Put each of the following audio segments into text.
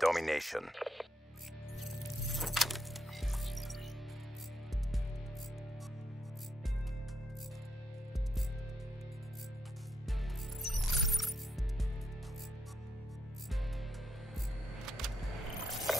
Domination.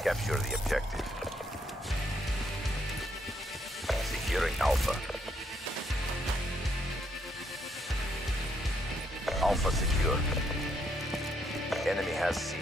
Capture the objective. Securing Alpha. Alpha secure. Enemy has C.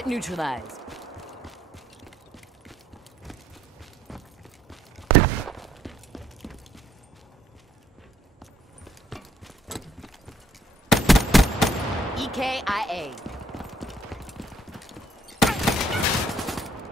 Threat neutralized. EKIA.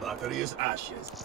Battery is ashes.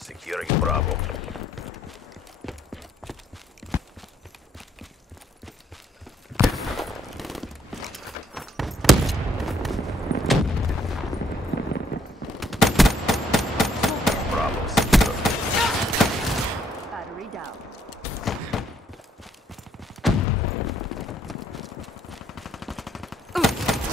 Securing. Bravo secure. Battery down.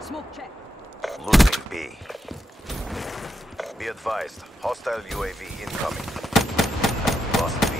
Smoke check. Losing B. Be advised, hostile UAV incoming. Lost B.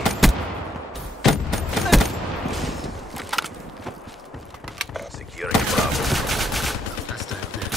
Securing Bravo. Hostile there.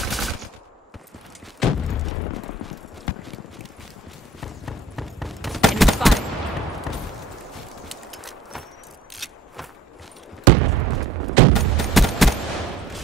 Enemy spotted.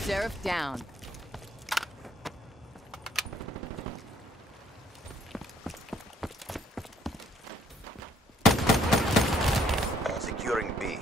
Seraph down. Securing B.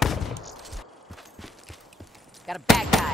Got a bad guy.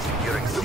Securing C.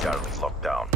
Charlie locked down.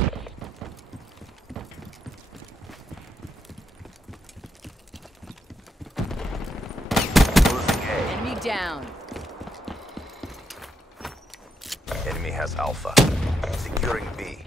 Losing A. Enemy down. Enemy has Alpha. Securing B.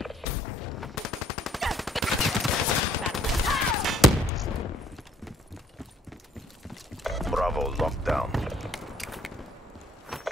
Bravo locked down.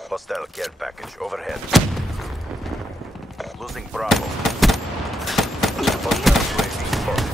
Hostile care package overhead. Losing Bravo. Hostile UAV spotted.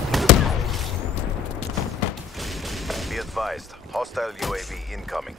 Be advised, hostile UAV incoming.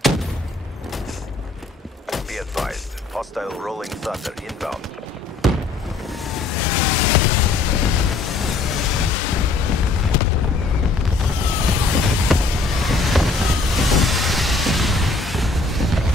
Be advised, hostile rolling thunder inbound.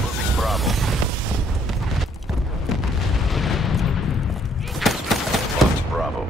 Losing Bravo. Lost Bravo.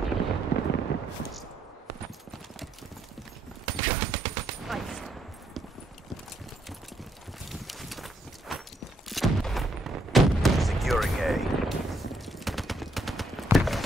Securing A.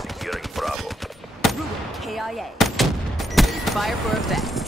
Securing Bravo. Ruin KIA. Fire for effect.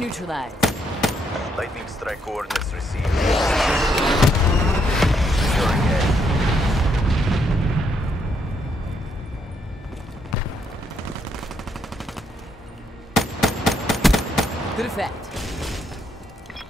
Neutralized. Lightning strike coordinates received. Securing A. Good effect.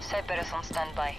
Cyber is on standby.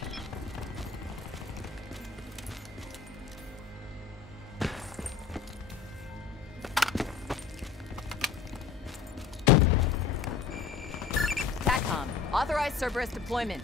Cerberus deployment.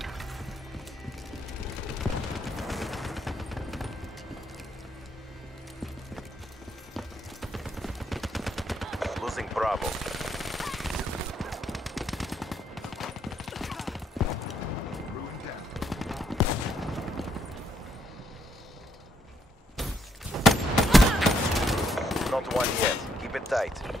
Keep it tight.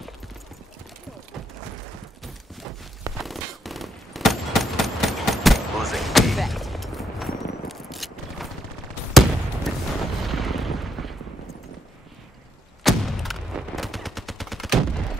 Losing B. Effect.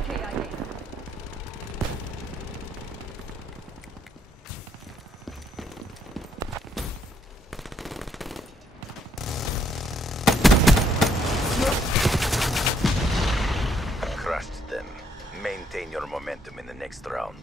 KIA. Crushed them. Maintain your momentum in the next round.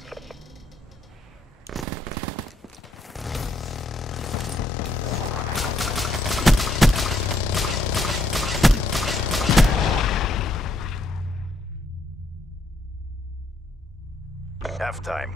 Halftime.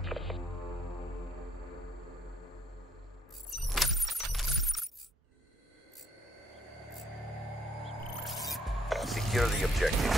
Secure the objective.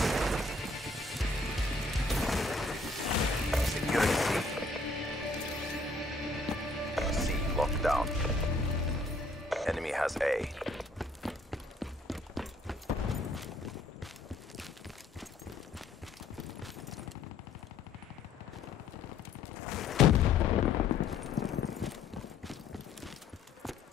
Securing C. C locked down. Enemy has A.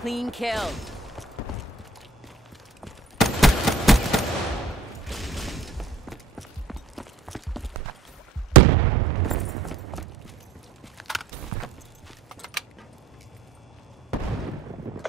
Clean kill.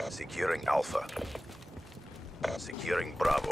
Securing Alpha. Securing Bravo.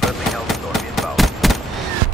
Friendly Hellstorm inbound.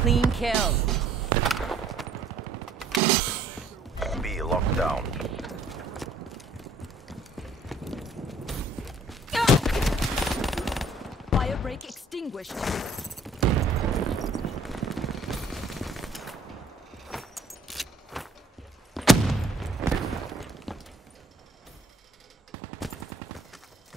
Clean kill. B locked down. Fire break extinguished.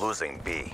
Losing B.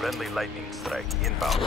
Friendly lightning strike inbound.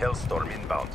Hellstorm inbound.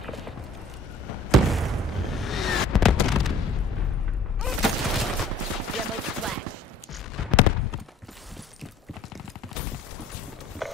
Demo flash.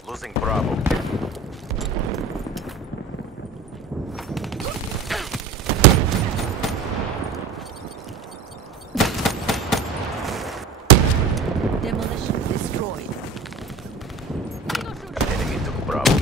Losing Bravo. Demolition destroyed. Enemy took Bravo.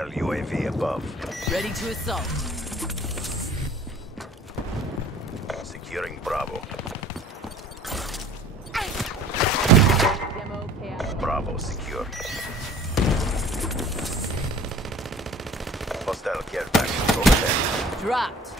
Hostile UAV above. Ready to assault. Securing Bravo. Bravo secure. Hostile care package overhead. Dropped.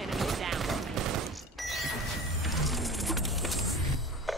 Enemy down.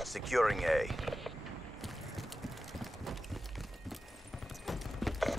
Securing A.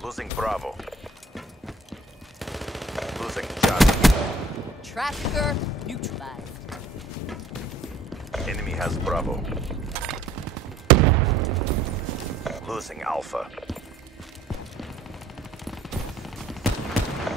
Losing Bravo. Losing Charlie. Trafficker neutralized. Enemy has Bravo. Losing Alpha.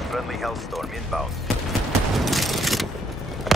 Friendly Hellstorm inbound.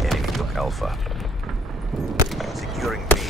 Enemy took Alpha. Securing B.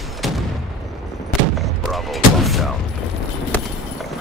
Bravo locked down.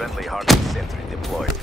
Friendly Hardened sentry deployed.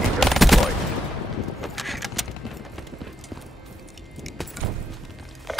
Beacon deployed.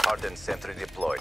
Hardened sentry deployed.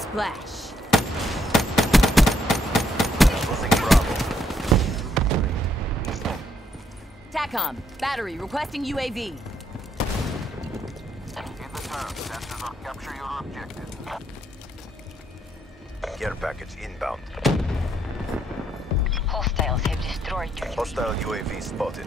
Splash. TACOM. Battery requesting UAV confirmed. Sensors will capture your objective. Care package inbound. Hostiles have destroyed you. Hostile UAV spotted.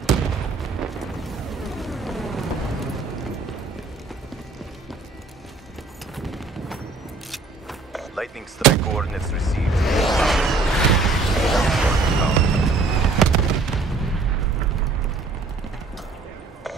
Lightning strike coordinates received.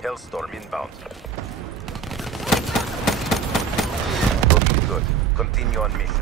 Hellstorm inbound. Good. Continue on mission.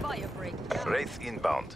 Fire break. Wraith inbound.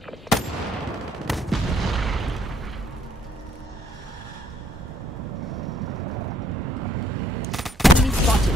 Enemy spotted.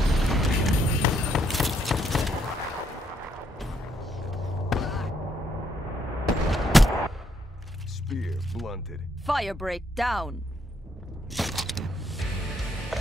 Spear blunted. Fire break down.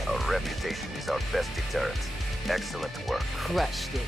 Our reputation is our best deterrent. Excellent work. Crushed it.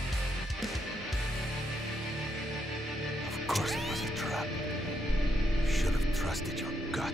Of course it was a trap. You should have trusted your gut.